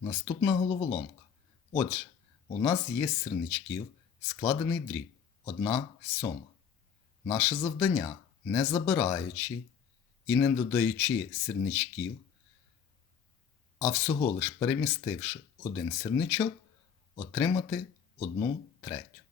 Наступна головоломка. Отже, у нас є з сірничків складений дріб 1 сьома. Наше завдання, не забираючи і не додаючи сірничків, а всього лиш перемістивши один сірничок, отримати 1 третю.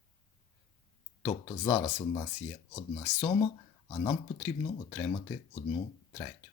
Тобто зараз у нас є 1 сьома, а нам потрібно отримати 1 третю.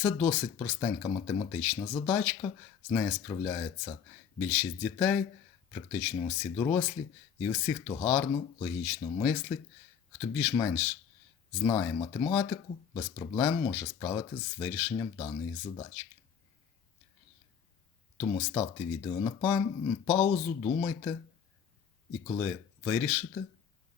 Це досить простенька математична задачка, з нею справляється більшість дітей, практично усі дорослі, і усі, хто гарно, логічно мислить, хто більш-менш знає математику, без проблем може справитися з вирішенням даної задачки. Тому ставте відео на паузу, думайте, і коли вирішите,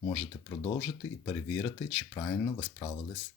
можете продовжити і перевірити, чи правильно ви справились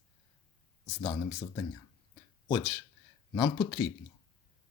з даним завданням. Отже, нам потрібно,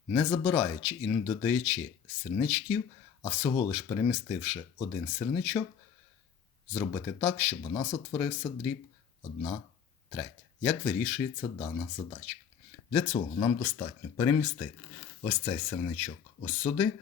не забираючи і не додаючи сирничків, а всього лиш перемістивши один сирничок, зробити так, щоб у нас утворився дріб 1 третя. Як вирішується дана задачка? Для цього нам достатньо перемістити ось цей сирничок ось сюди.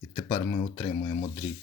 І тепер ми отримуємо дріб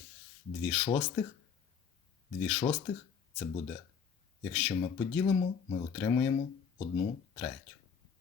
2 шостих. 2 шостих це буде, якщо ми поділимо, ми отримуємо 1 третю.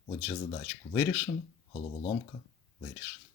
Отже, задачку вирішено, головоломка вирішена.